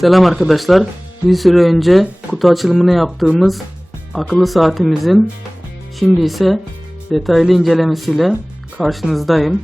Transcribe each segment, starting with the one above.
Selam arkadaşlar. Bir süre önce kutu açılımını yaptığımız akıllı saatimizin şimdi ise detaylı incelemesiyle karşınızdayım.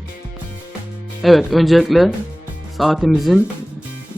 Evet öncelikle saatimizin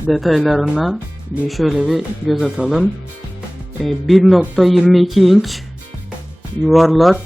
detaylarına bir şöyle bir göz atalım. Ee, 1.22 inç yuvarlak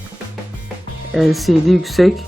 LCD yüksek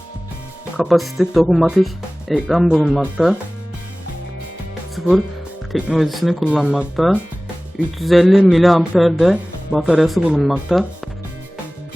kapasitif dokunmatik ekran bulunmakta. Sıfır teknolojisini kullanmakta. 350 mAh de bataryası bulunmakta.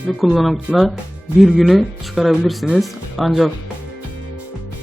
Ve kullanımda bir günü çıkarabilirsiniz. Ancak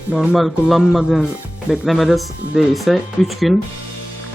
normal kullanmadığınız beklemede ise 3 gün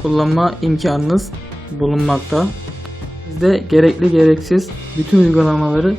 kullanma imkanınız bulunmakta. Sizde gerekli gereksiz bütün uygulamaları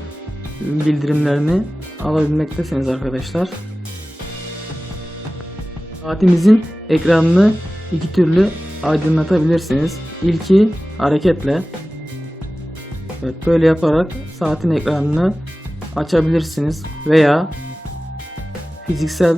bildirimlerini alabilmektesiniz arkadaşlar. Saatimizin ekranını iki türlü aydınlatabilirsiniz. İlki hareketle. Evet böyle yaparak saatin ekranını açabilirsiniz veya fiziksel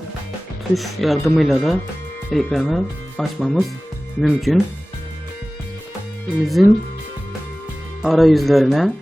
tuş yardımıyla da ekranı açmamız mümkün. Bizim arayüzlerine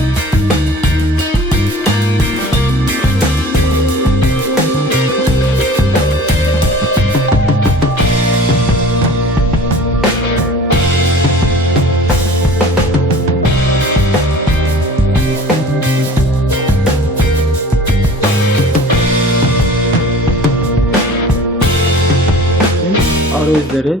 arayüzleri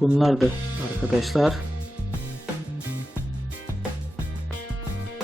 bunlardı arkadaşlar.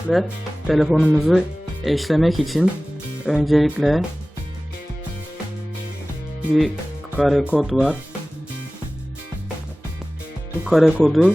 Ve telefonumuzu eşlemek için öncelikle bir kare kod var. Bu kare kodu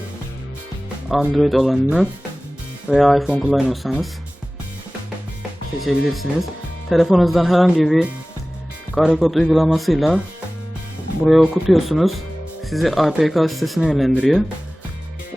Android olanını veya iPhone kullanıyorsanız seçebilirsiniz. Telefonunuzdan herhangi bir kare kod uygulamasıyla buraya okutuyorsunuz. Sizi APK sitesine yönlendiriyor.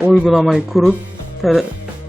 Uygulamayı kurup tele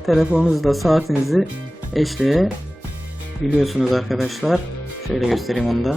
telefonunuzla saatinizi eşleyebiliyorsunuz arkadaşlar. Şöyle göstereyim onu da.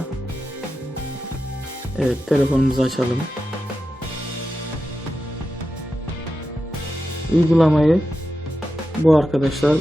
Evet telefonumuzu açalım. Uygulamayı bu arkadaşlar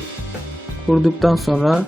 kurduktan sonra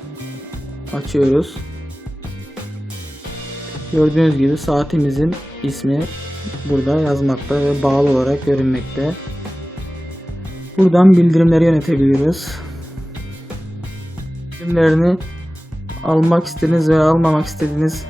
açıyoruz. Gördüğünüz gibi saatimizin ismi burada yazmakta ve bağlı olarak görünmekte. Buradan bildirimleri yönetebiliyoruz. Bildirimlerini almak istediğiniz veya almamak istediğiniz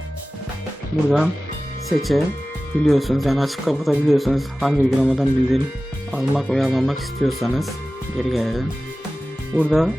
buradan seçebiliyorsunuz. Yani açıp kapatabiliyorsunuz. Hangi uygulamadan bildirim almak veya almamak istiyorsanız geri gelelim. Burada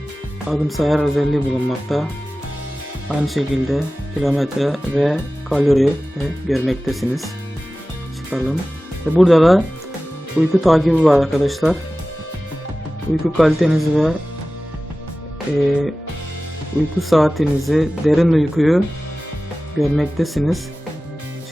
adım sayar özelliği bulunmakta. Aynı şekilde kilometre ve kalori görmektesiniz. Çıkalım. Ve burada da uyku takibi var arkadaşlar. Uyku kalitenizi ve e, uyku saatinizi, derin uykuyu görmektesiniz.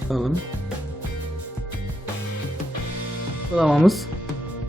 Çıkalım. Uygulamamız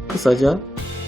kısaca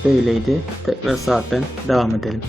böyleydi. Tekrar saatten devam edelim.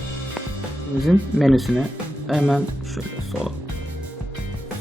Bizim menüsüne hemen şöyle sola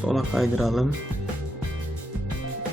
sola kaydıralım.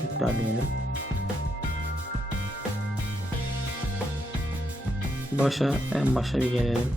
İptal diyelim. Başa en başa bir gelelim.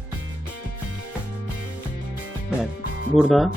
Evet. Burada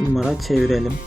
numara çevirelim.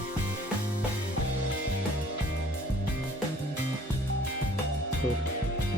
Dur.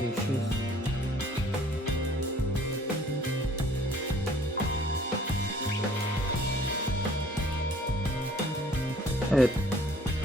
500 Evet.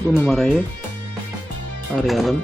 Bu numarayı arayalım.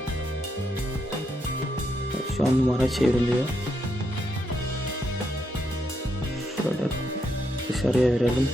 Şu an numara çevriliyor. Dışarıya verelim.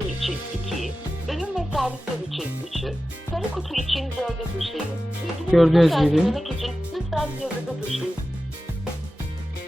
için 2'yi, ölüm ve servisler için 3'ü, sarı kutu için 4'ü tuşlayın. Gördüğünüz gibi. sergilemek için lütfen yazıda tuşlayın.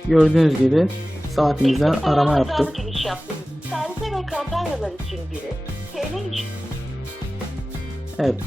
Gördüğünüz gibi saatimizden İlk arama defa yaptık. hatalı giriş yaptınız. Tarife ve kampanyalar için biri. TL iş Evet.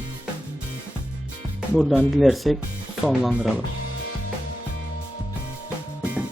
Buradan dilersek sonlandıralım.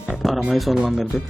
Evet aramayı sonlandırdık.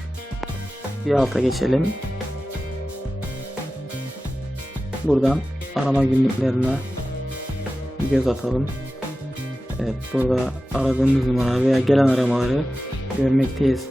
Bir alta geçelim. buradan arama günlüklerine bir göz atalım. Evet burada aradığımız numara veya gelen aramaları görmekteyiz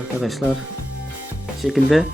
arkadaşlar. Bu şekilde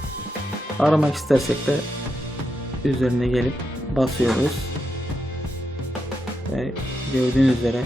aramak istersek de üzerine gelip basıyoruz. Ve gördüğünüz üzere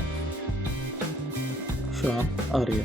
şu an arıyor.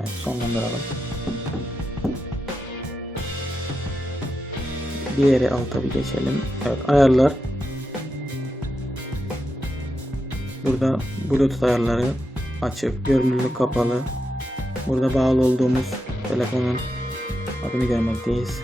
Evet, sonlandıralım. Diğeri alta bir geçelim. Evet ayarlar. Burada Bluetooth ayarları açık, görünürlük kapalı. Burada bağlı olduğumuz telefonun adını görmekteyiz.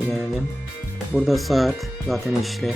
Gelelim. Burada saat zaten işli.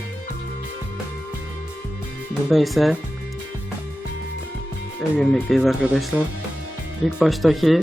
Burada ise görmekteyiz arkadaşlar. İlk baştaki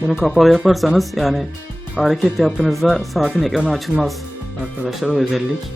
bunu kapalı yaparsanız yani hareket yaptığınızda saatin ekranı açılmaz arkadaşlar o özellik.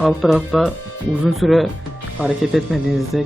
Alt tarafta uzun süre hareket etmediğinizde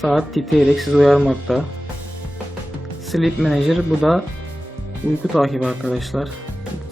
saat titreyerek sizi uyarmakta. Sleep Manager bu da uyku takibi arkadaşlar.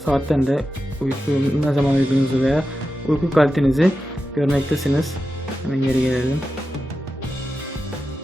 Saatten de uyku ne zaman uyuduğunuzu veya uyku kalitenizi görmektesiniz. Hemen geri gelelim.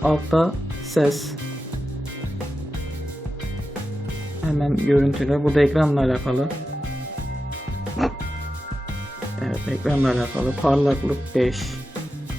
Altta ses. Hemen görüntüle. Bu da ekranla alakalı. Ekranla alakalı. Parlaklık 5.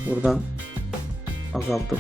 Buradan azaltıp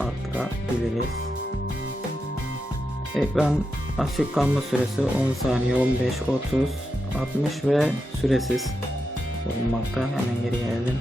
arttırabiliriz. Ekran açık kalma süresi 10 saniye, 15, 30, 60 ve süresiz bulunmakta. Hemen geri gelelim.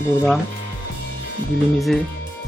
Buradan dilimizi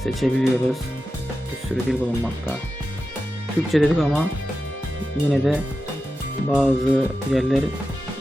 seçebiliyoruz. Bir sürü dil bulunmakta. Türkçe dedik ama yine de bazı yerler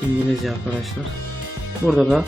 İngilizce arkadaşlar. Burada da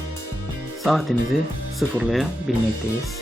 saatimizi sıfırlayabilmekteyiz.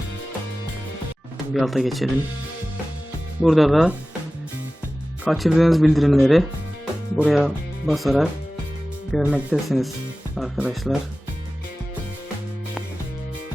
Bir alta geçelim. Burada da kaçırdığınız bildirimleri buraya basarak görmektesiniz arkadaşlar.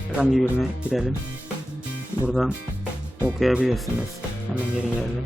Herhangi birine girelim. Buradan okuyabilirsiniz. Hemen geri gelelim.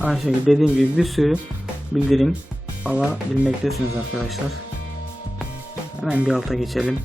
Aynı şekilde dediğim gibi bir sürü bildirim alabilmektesiniz arkadaşlar. Hemen bir alta geçelim.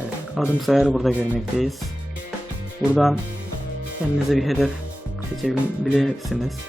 Evet, adım sayarı burada görmekteyiz. Buradan kendinize bir hedef seçebilirsiniz.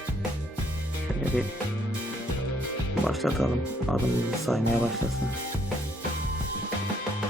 Şöyle bir başlatalım. Adımımızı saymaya başlasın.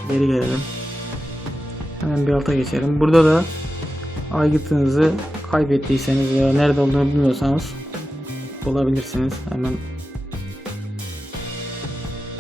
Geri gelelim. Hemen bir alta geçelim. Burada da aygıtınızı kaybettiyseniz veya nerede olduğunu bilmiyorsanız bulabilirsiniz. Hemen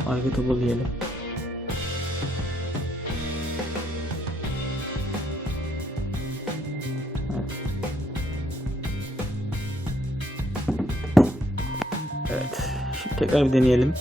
aygıtı bul diyelim. Evet. Şimdi tekrar bir deneyelim.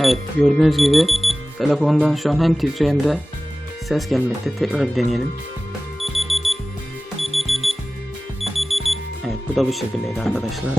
Evet gördüğünüz gibi telefondan şu an hem titriyor hem de ses gelmekte. Tekrar bir deneyelim. Da bu şekildeydi arkadaşlar.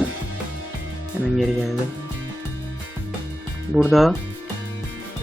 Hemen geri gelelim. Burada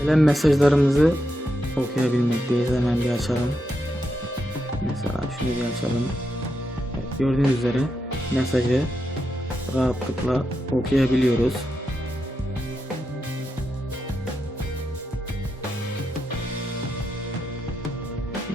gelen mesajlarımızı okuyabilmekteyiz. Hemen bir açalım. Mesela şunu bir açalım. Evet, gördüğünüz üzere mesajı rahatlıkla okuyabiliyoruz.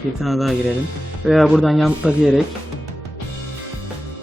Bir tane daha girelim. Veya buradan yanıtla diyerek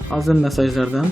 hazır mesajlardan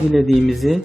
dilediğimizi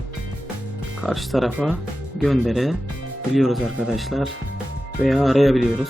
karşı tarafa gönderebiliyoruz arkadaşlar. Veya arayabiliyoruz.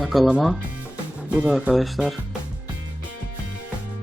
Yakalama. Bu da arkadaşlar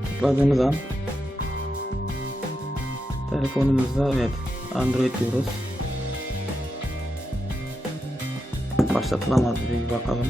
tıkladığımız an telefonumuzda evet Android diyoruz. Başlatılamaz bir bakalım.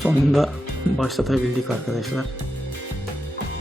Sonunda başlatabildik arkadaşlar.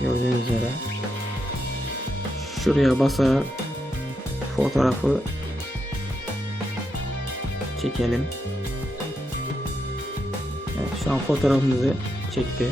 Gördüğünüz üzere. Şuraya basarak fotoğrafı çekelim. Evet, şu an fotoğrafımızı çekti.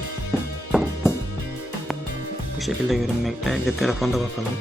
Bu şekilde görünmekte. Bir telefonda bakalım.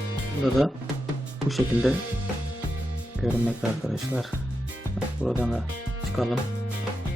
Burada da bu şekilde görünmekte arkadaşlar. Buradan da çıkalım.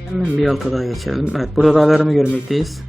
Hemen bir alta daha geçelim. Evet burada da alarmı görmekteyiz.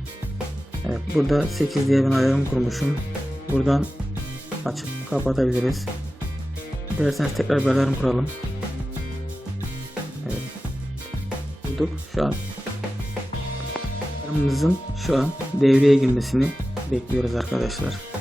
Evet burada 8 diye ben alarm kurmuşum. buradan açıp kapatabiliriz. Dilerseniz tekrar bir alarm kuralım. Evet. Kurduk. Şu an alarmımızın şu an devreye girmesini bekliyoruz arkadaşlar.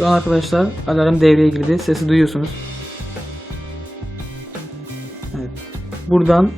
Şu an arkadaşlar alarm devreye girdi. Sesi duyuyorsunuz. Evet. Buradan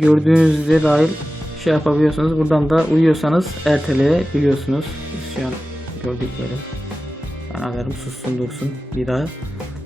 gördüğünüzde dahil şey yapabiliyorsunuz. Buradan da uyuyorsanız erteleyebiliyorsunuz. Biz şu an gördükleri. Yani alarm sussun dursun. Bir daha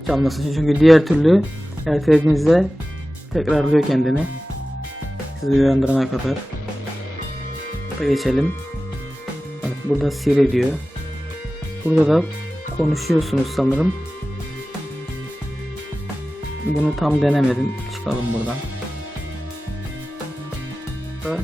çalmasın. Çünkü diğer türlü ertelediğinizde tekrarlıyor kendini. Sizi uyandırana kadar. Da geçelim. Evet, burada Siri diyor. Burada da konuşuyorsunuz sanırım. Bunu tam denemedim. Çıkalım buradan. Da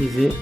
bizi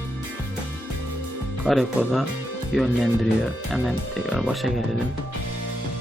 Kareko'da yönlendiriyor. Hemen tekrar başa gelelim.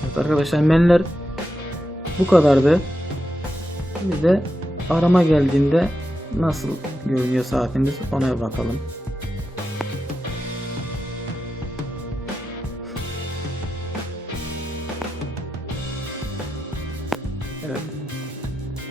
Evet arkadaşlar menüler bu kadardı. Bir de arama geldiğinde nasıl görünüyor saatimiz ona bakalım.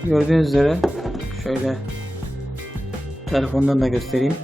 Gördüğünüz üzere şöyle telefondan da göstereyim.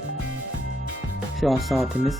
Şu an saatimiz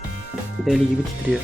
deli gibi titriyor.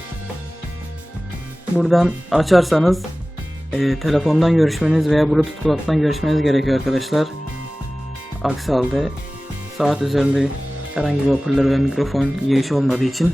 Buradan açarsanız e, telefondan görüşmeniz veya bluetooth kulaktan görüşmeniz gerekiyor arkadaşlar. Aksi halde saat üzerinde herhangi bir hoparlör ve mikrofon girişi olmadığı için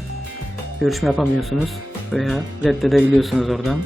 görüşme yapamıyorsunuz veya reddedebiliyorsunuz oradan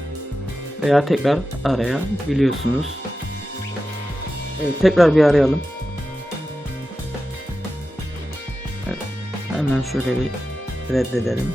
veya tekrar arayabiliyorsunuz. Evet, tekrar bir arayalım. Evet, hemen şöyle bir reddedelim.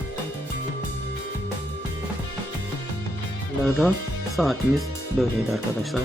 Burada saatimiz böyleydi arkadaşlar.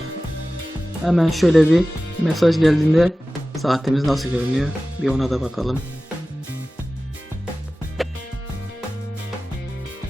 Hemen şöyle bir mesaj geldiğinde saatimiz nasıl görünüyor bir ona da bakalım.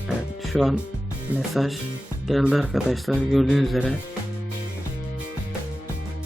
Evet şu an mesaj geldi arkadaşlar gördüğünüz üzere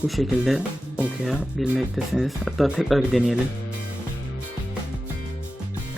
bu şekilde okuyabilmektesiniz. Hatta tekrar bir deneyelim.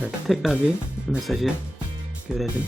Evet, tekrar bir mesajı görelim.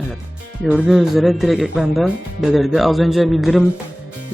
Evet. Gördüğünüz üzere direkt ekranda belirdi. Az önce bildirim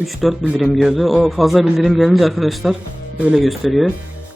3-4 bildirim diyordu. O fazla bildirim gelince arkadaşlar öyle gösteriyor.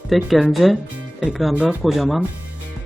Tek gelince ekranda kocaman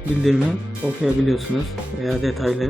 bildirimi okuyabiliyorsunuz veya detaylı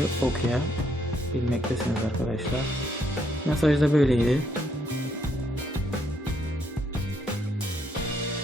detaylı okuyabilmektesiniz arkadaşlar. Mesaj da böyleydi.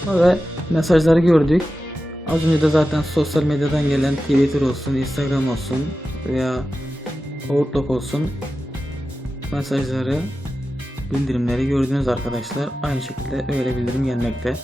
Ve mesajları gördük. Az önce de zaten sosyal medyadan gelen Twitter olsun, Instagram olsun veya Outlook olsun mesajları, bildirimleri gördünüz arkadaşlar. Aynı şekilde öyle bildirim gelmekte.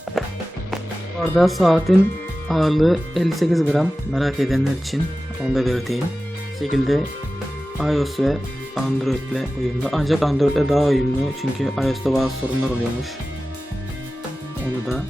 Bu arada saatin ağırlığı 58 gram merak edenler için onu da belirteyim. Şekilde iOS ve Android ile uyumlu. Ancak Android ile daha uyumlu çünkü iOS'ta bazı sorunlar oluyormuş. Onu da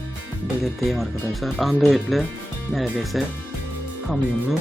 belirteyim arkadaşlar. Android ile neredeyse tam uyumlu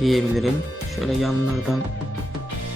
diyebilirim. Şöyle yanlardan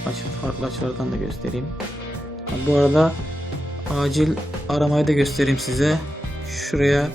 açıp farklı açılardan da göstereyim. Bu arada acil aramayı da göstereyim size. Şuraya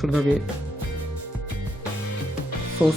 şurada bir sos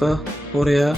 bulmakta. Oraya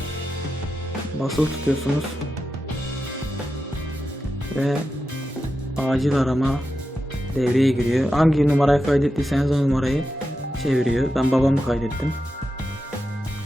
basılı tutuyorsunuz ve acil arama devreye giriyor. Hangi numarayı kaydettiyseniz o numarayı çeviriyor. Ben babamı kaydettim.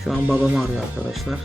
Şu an babamı arıyor arkadaşlar.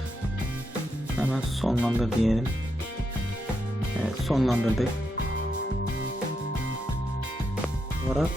Hemen sonlandır diyelim. Evet sonlandırdık. Olarak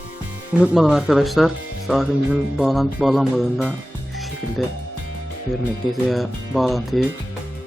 unutmadan arkadaşlar saatimizin bağlantı bağlanmadığında şu şekilde görmekteyiz veya bağlantıyı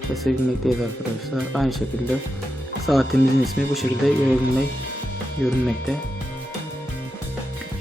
kesebilmekteyiz arkadaşlar. Aynı şekilde saatimizin ismi bu şekilde görebilmek görünmekte.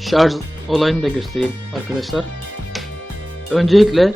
Şarj olayını da göstereyim arkadaşlar. Öncelikle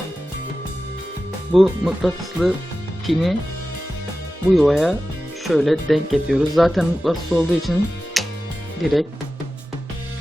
bu mıknatıslı pini bu yuvaya şöyle denk getiriyoruz. Zaten mıknatıs olduğu için direkt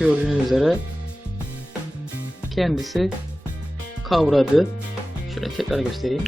gördüğünüz üzere kendisi kavradı. Şöyle tekrar göstereyim.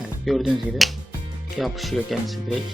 Evet, gördüğünüz gibi yapışıyor kendisi direkt.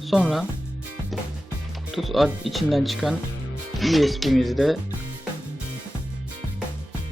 Sonra tut içinden çıkan USB'mizi de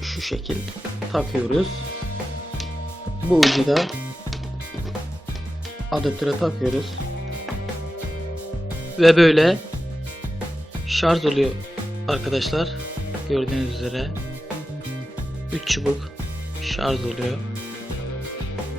şu şekil takıyoruz. Bu ucu da adaptöre takıyoruz. Ve böyle şarj oluyor arkadaşlar. Gördüğünüz üzere 3 çubuk şarj oluyor.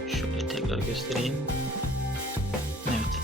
Şöyle tekrar göstereyim. Evet.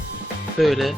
Böyle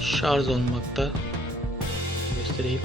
şarj olmakta. Göstereyim.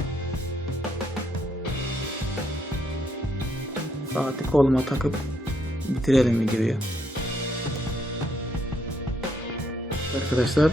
Saati koluma takıp bitirelim videoyu. Arkadaşlar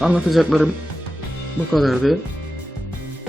anlatacaklarım bu kadardı.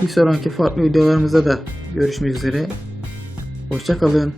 Bir sonraki farklı videolarımızda da görüşmek üzere. Hoşçakalın.